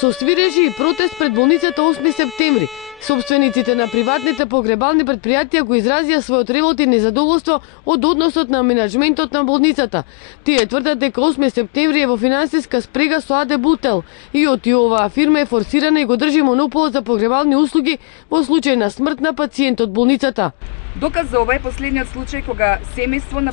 Со свирежи и протест пред болницата 8 септември, Собствениците на приватните погребални предпријатија го изразија својот ревот и незадоволство од односот на менеджментот на болницата. Тие тврдат дека 8 септември е во финансиска спрега со Аде Бутел и од и оваа фирма е форсирана и го држи монополот за погребални услуги во случај на смрт на пациент од болницата. Доказ за ова е последниот случај кога семејство на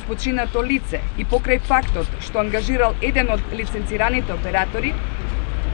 починато лице и покрај фактот што ангажирал еден од лиценцираните оператори,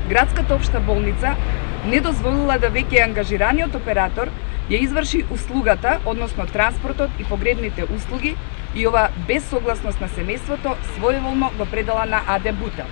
градската општа болница не дозволила да веќе ангажираниот оператор ја изврши услугата, односно транспортот и погребните услуги, и ова без согласност на семејството своеволно го предала на АД Бутел.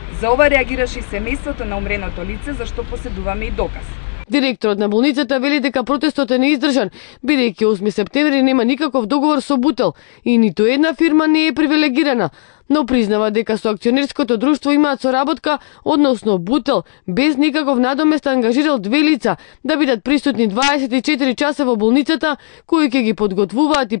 За ова реагираше и семејството на умреното лице, за што поседуваме и доказ. Директорот на болницата вели дека протестот е неиздржан, бидејќи 8 септември нема никаков договор со Бутел и ниту една фирма не е привилегирана, но признава дека со акционерското друштво имаат соработка, односно Бутел, без никаков надомест ангажирал две лица да бидат присутни 24 часа во болницата, кои ќе ги подготвуваат и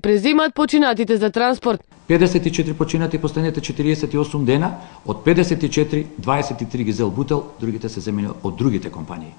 преземаат починатите за транспорт. 54 починати последните 48 дена, од 54, 23 ги зел Бутел, другите се земени од другите компании.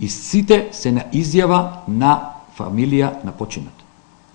И сите се на изјава на фамилија на починат.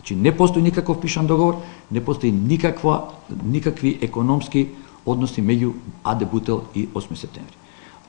Значи не постои никаков пишан договор, не постои никаква никакви економски односи меѓу АД Бутел и 8 септември.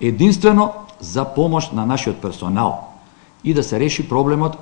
Единствено за помош на нашиот персонал и да се реши проблемот,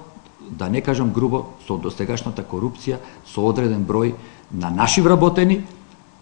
да не кажам грубо, со достегашната корупција, со одреден број на наши вработени,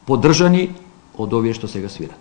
поддржани од овие што сега свират.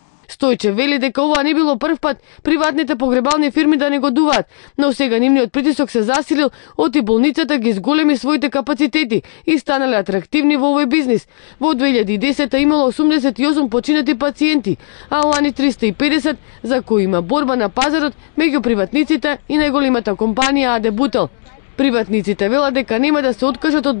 Стојче вели дека ова не било прв пат приватните погребални фирми да негодуваат, но сега нивниот притисок се засилил оти болницата ги зголеми своите капацитети и станале атрактивни во овој бизнис. Во 2010 имало 88 починати пациенти, а лани 350 за кои има борба на пазарот меѓу приватниците и најголемата компанија Аде Бутел. Приватниците велат дека нема да се откажат од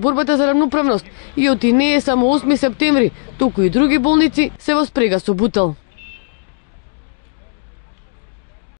борбата за равноправност и оти не е само 8 септември, туку и други болници се во спрега со Бутел.